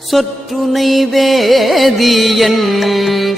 சொற்றுனை வேதியன்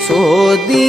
சோதீவானவன்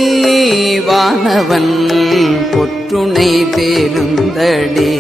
பொற்றுனை தேருந்தடே.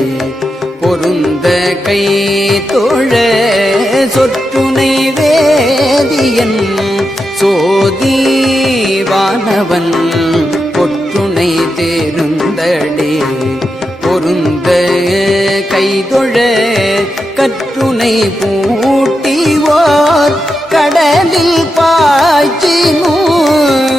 பொருந்த கை தோழ சொற்றுனை வேதியன் சோதீவானவன் பொற்றுனை தேருந்தடே. பொருந்த கைதொழ கற்றுனை பூ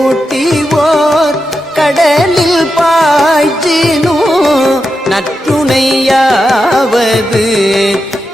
பூட்டிவோர் கடலில் பாய்ச்சினோ நற்றுணையாவது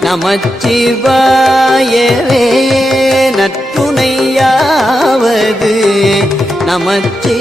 நமச்சிவாயவே நற்றுணையாவது நமச்சிவாயவே.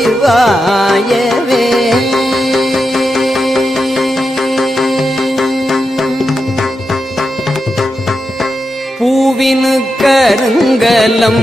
பூவினு கருங்கலம்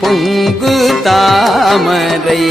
பொங்கு தாமரை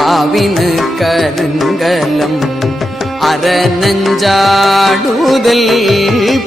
ஆவினு கருங்கலம் அறநஞ்சாடுதல்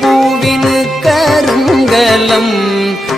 பூவினு கருங்கலம்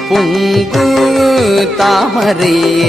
பொங்கு தாமரையே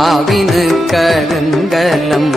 ஆவினு கருங்கலம்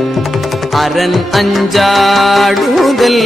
அரண் அஞ்சாடுதல்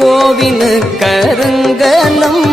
கோவினு கருங்கலம்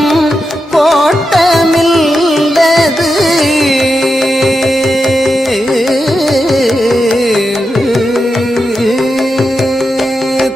கோட்டமில்லது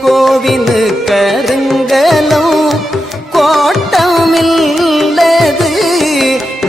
கோவில் கருங்கலம் கோட்டமில்லது.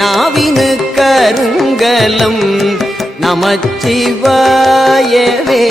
நாவினு கருங்கலம் நமச்சிவாயவே.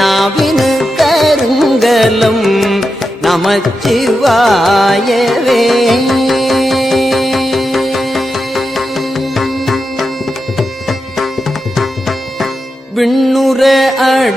நாவினு கருங்கலம் நமச்சிவாயவே.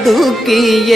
அடுக்கிய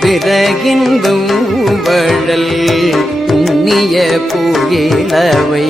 பிறகின்பம் வழல் உண்ணிய புயலவை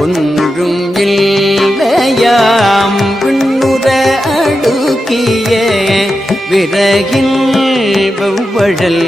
ஒன்றும் இல்லையாம். விண்ணுற அடுக்கிய விறகின் வழல்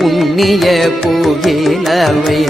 உண்ணிய புயலவை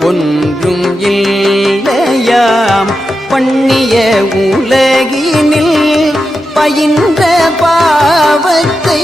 ஒன்றும் இல்லையாம். பண்ணிய உலகினில் பயின்ற பாவத்தை.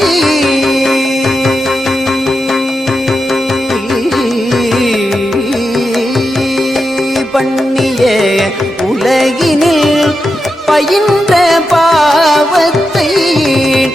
பண்ணிய உலகினில் பயின்ற பாவத்தை.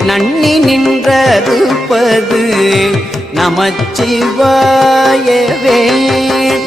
நன்னி நின்றறுப்பது நமச்சிவாயவே.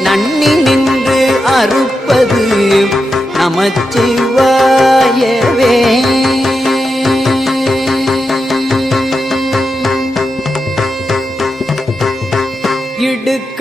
நன்னி நின்று அறுப்பது நமச்சிவாயவே.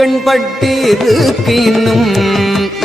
இடுக்கண் பட்டிருக்கினும்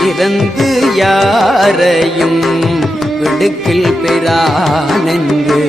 இறந்து யாரையும் விடுக்கில் பெறானென்று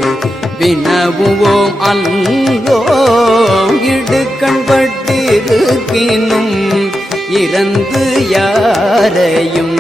வினவுவோம் அல்லோ இடுக்கண் பட்டிருக்கினும் இறந்து யாரையும்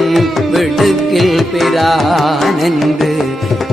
விடுக்கில் பெறானென்று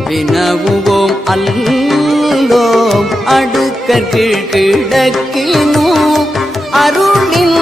வினவுவோம் அல்லோம் அடுக்கற்கீழ் கிடக்கினும் அருளின்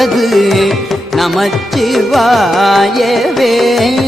கெடுப்பது நமச்சிவாயவே.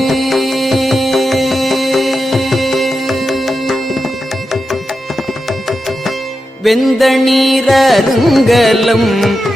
வெந்த நீரருங்கலும்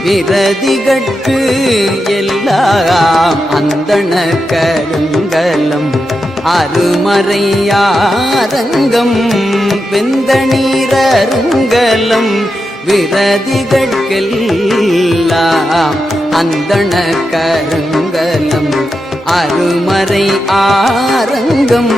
விரதிகட்கு எல்லாம் அந்தண கருங்கலம் அருமறையாரங்கம். வெந்த நீரருங்கலம் விரதிகட்கெல்லாம் அந்தன கருங்கலம் அருமறை ஆரங்கம்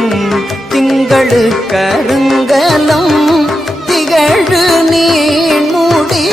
திங்களு கருங்கலம் திகழு நீ முடி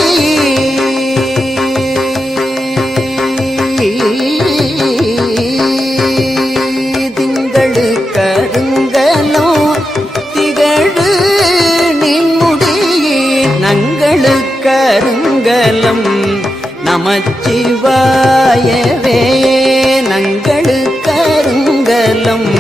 கருங்கலம்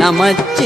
நமச்சிவாயவே.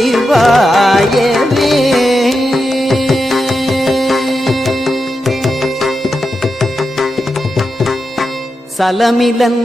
சலமிலன்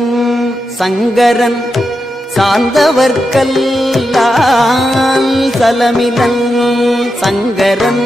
சங்கரன் சார்ந்தவர்கல்லால் சலமிலன் சங்கரன்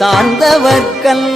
சார்ந்தவர்கல்லால்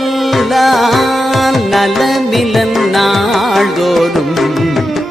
நலமிலன் நாள்தோறும்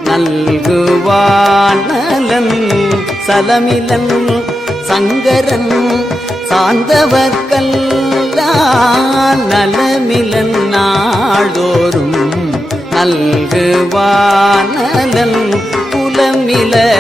நல்குவான் நலன். சலமிலன் சங்கரன் சார்ந்தவர்க்கல்லால் நலமிலன் நாள்தோறும் நல்குவானலன் புலமிலராகிலும்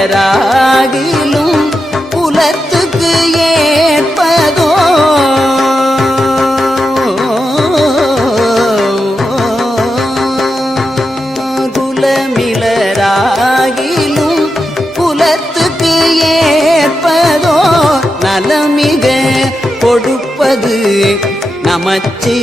நமச்சிவாயவே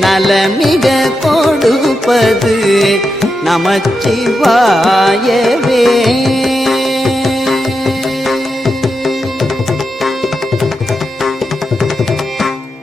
நலமிக கொடுப்பது நமச்சிவாயவே.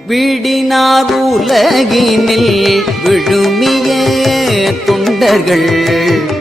விடினார் உலகினில் விழுமிய தொண்டர்கள்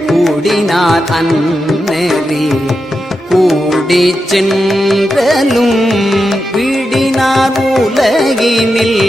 கூடினார் அன்னறி கூடி சென்றலும் விடினார் உலகினில்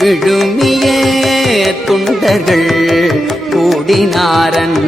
விழுமிய துண்டர்கள் கூடினாரன்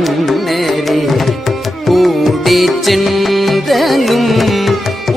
கூடி சென்றலும்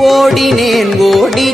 ஓடினேன் ஓடி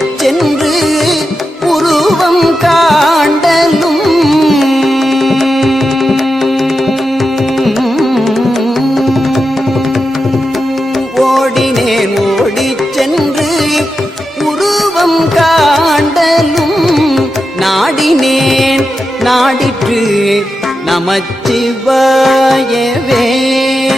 நமச்சிவாயவே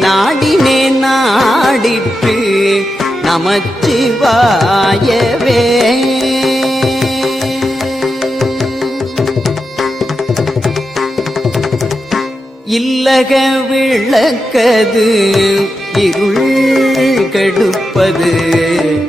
நாடினே நாடிற்று. நமச்சிவாயவே இல்லக விளக்கது இருள் கடுப்பது.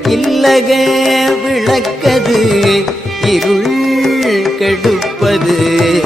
இல்லக விளக்கது இருள் கடுப்பது.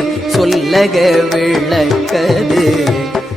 விலக விளக்கது.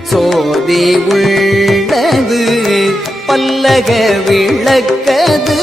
சோதி உள்ளது பல்லக விளக்கது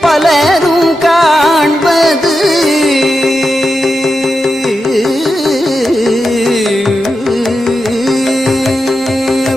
பலரும் காண்பது.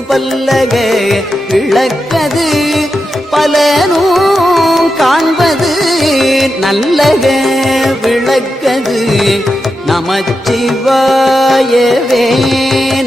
பல்லக விளக்கது பலரும் காண்பது. நல்லக விளக்கது நமச்சிவாயவே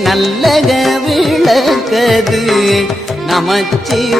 நல்லக விளக்கது. நமச்சிவாயவே.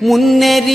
முன்னெறியாகிய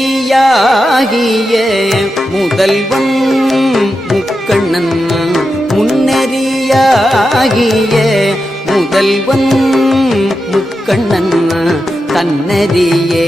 முதல்வன் முக்கண்ணன். முன்னெறியாகிய முதல்வன் முக்கண்ணன். தன்னறியே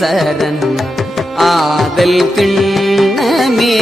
சரண். ஆதல் கிண்ணமே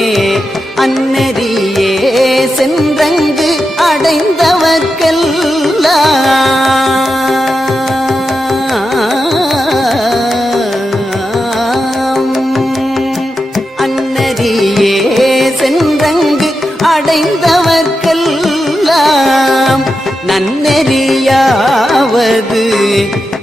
அன்னதியே சென்றங்கு அடைந்தவர்க்கெல்லாம்.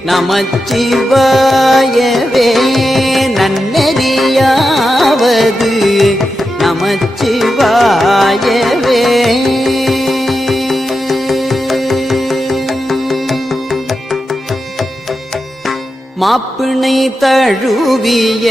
நமச்சிவாயவே நன்னெறியாவது நமச்சிவாயவே. மாப்பிணை தழுவிய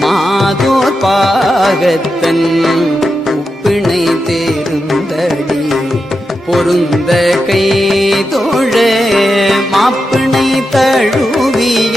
மாதோ பாகத்தன் பொருந்த கை தோழ மாப்பிணை தழுவிய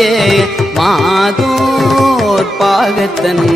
மாதோர் பாகத்தன்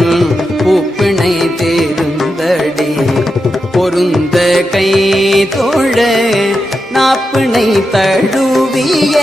பூப்பிணை தேருந்தடி. பொருந்த கை தோழ நாப்பிணை தழுவிய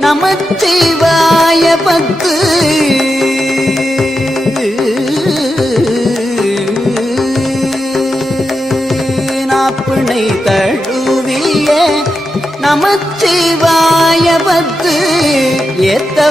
நமச்சிவாய பத்து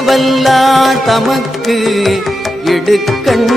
ஏத்தவல்லார் தமக்கு எடுக்கண்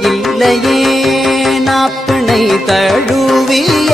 இல்லையே. நாப்பிணை தழுவிய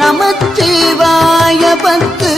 நமச்சிவாய பத்து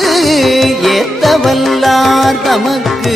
ஏத்த ஏத்தவல்லார் தமக்கு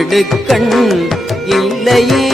எடுக்கண் இல்லையே.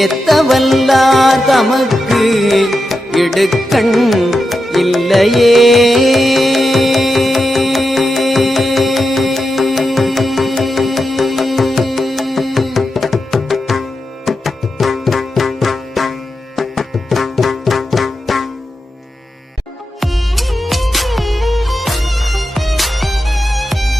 ஏத்த ஏத்தவல்லார் தமக்கு எடுக்கண் இல்லையே.